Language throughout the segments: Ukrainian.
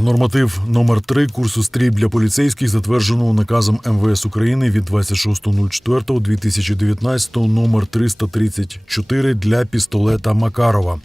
Норматив номер 3 курсу стрільб для поліцейських затвердженого наказом МВС України від 26.04.2019 номер 334 для пістолета Макарова.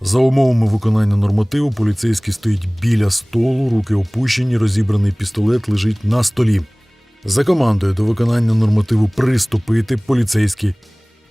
За умовами виконання нормативу, поліцейський стоїть біля столу, руки опущені, розібраний пістолет лежить на столі. За командою до виконання нормативу приступити поліцейський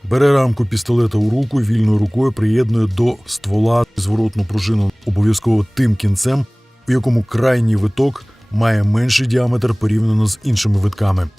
бере рамку пістолета у руку, вільною рукою приєднує до ствола зворотну пружину обов'язково тим кінцем, у якому крайній виток має менший діаметр порівняно з іншими витками.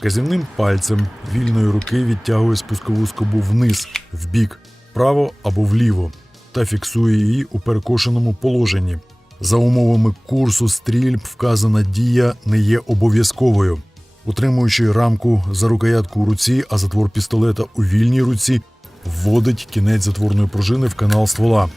Казівним пальцем вільної руки відтягує спускову скобу вниз, вбік, вправо або вліво та фіксує її у перекошеному положенні. За умовами курсу стрільб вказана дія не є обов'язковою. Утримуючи рамку за рукоятку у руці, а затвор пістолета у вільній руці, вводить кінець затворної пружини в канал ствола.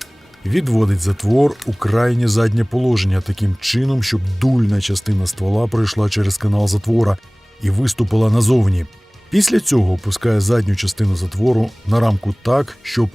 Відводить затвор у крайнє заднє положення таким чином, щоб дульна частина ствола пройшла через канал затвора і виступила назовні. Після цього опускає задню частину затвору на рамку так, щоб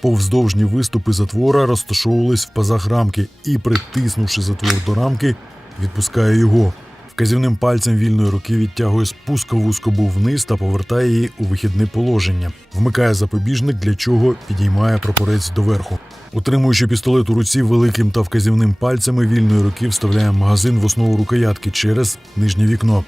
повздовжні виступи затвора розташовувались в пазах рамки і, притиснувши затвор до рамки, відпускає його. Вказівним пальцем вільної руки відтягує спускову скобу вниз та повертає її у вихідне положення. Вмикає запобіжник, для чого підіймає прапорець доверху. Утримуючи пістолет у руці великим та вказівним пальцями вільної руки вставляє магазин в основу рукоятки через нижнє вікно,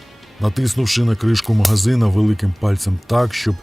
натиснувши на кришку магазина великим пальцем так, щоб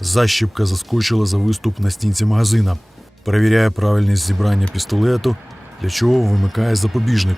защіпка заскочила за виступ на стінці магазина. Перевіряє правильність зібрання пістолету, для чого вимикає запобіжник,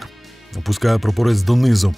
опускає прапорець донизу,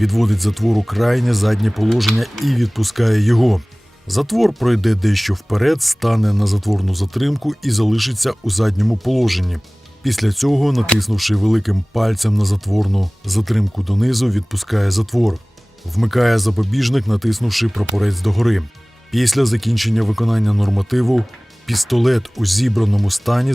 відводить затвор у крайнє заднє положення і відпускає його. Затвор пройде дещо вперед, стане на затворну затримку і залишиться у задньому положенні. Після цього, натиснувши великим пальцем на затворну затримку донизу, відпускає затвор, вмикає запобіжник, натиснувши прапорець догори. Після закінчення виконання нормативу пістолет у зібраному стані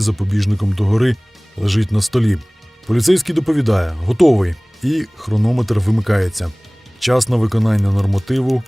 запобіжником догори лежить на столі. Поліцейський доповідає: готовий, і хронометр вимикається. Час на виконання нормативу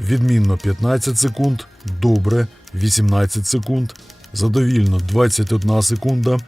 відмінно 15 секунд, добре 18 секунд, задовільно 21 секунда,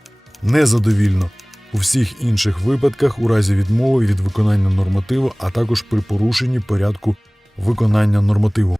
незадовільно у всіх інших випадках у разі відмови від виконання нормативу, а також при порушенні порядку виконання нормативу.